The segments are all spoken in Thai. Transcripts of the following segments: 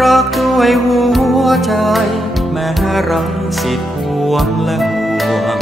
รักด้วยหัวใจ แม้ไรสิทธิ์ห่วงและห่วง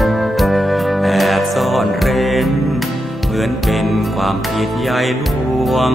แอบซ่อนเร้น เหมือนเป็นความผิดใหญ่หลวง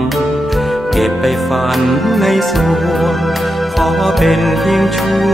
เก็บไปฝันในสวง ขอเป็นเพียงชู้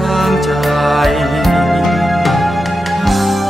ทางใจ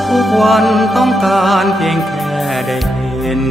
ทุกวันต้องการเพียงแค่ได้เห็น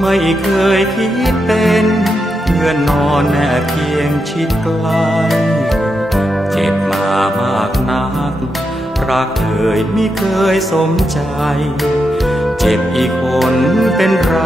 ไม่เคยคิดเป็น เพื่อนนอนแน่เคียงชิดใกล้ เจ็บมามากนัก รักเอ่ยไม่เคยสมใจ เจ็บอีกคนเป็นไร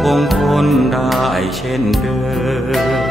คงทนได้เช่นเดิม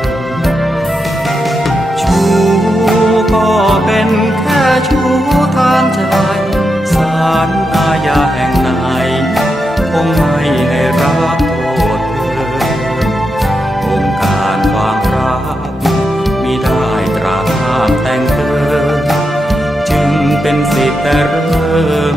เป็นสิทธิ์แต่เริ่ม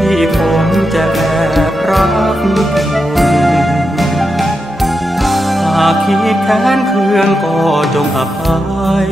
ที่ผมจะแอบรักคุณหากคิดแค้นเคืองก็จงอภัย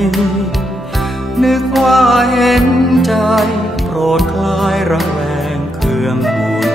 นึกว่าเห็นใจ โปรดคลายระแวงเคืองบุญ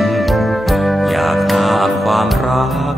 อยากหาความรัก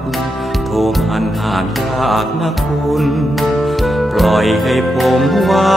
โทมอันหามยากนะคุณ ปล่อยให้ผมว้า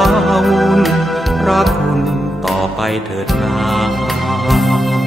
วุ่นรักคุณ ไปเถิดนา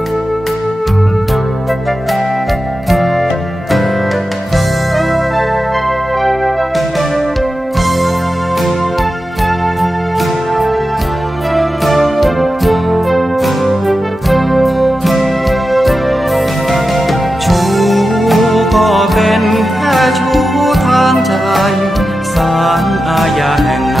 อาญาแห่งไหน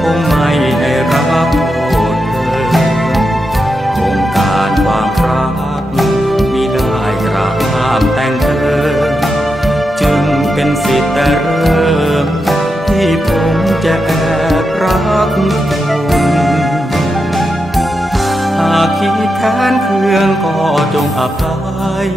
คงไม่ให้รับโทษเธอองการความรักมิได้กระห้ามแต่งเธอ จึงเป็นสิทธิ์แต่เริ่ม ที่ผมจะแอบรักคุณหากคิดแค้นเคืองก็จงอภัย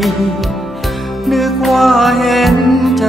นึกว่าเห็นใจ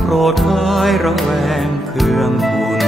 โปรดคลายระแวงเคืองบุญ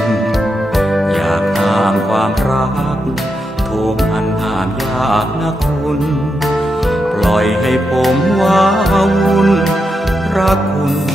อยากหามความรักทูมอันอ่ามยากนะคุณ ปล่อยให้ผมว้าวุ่นรักคุณ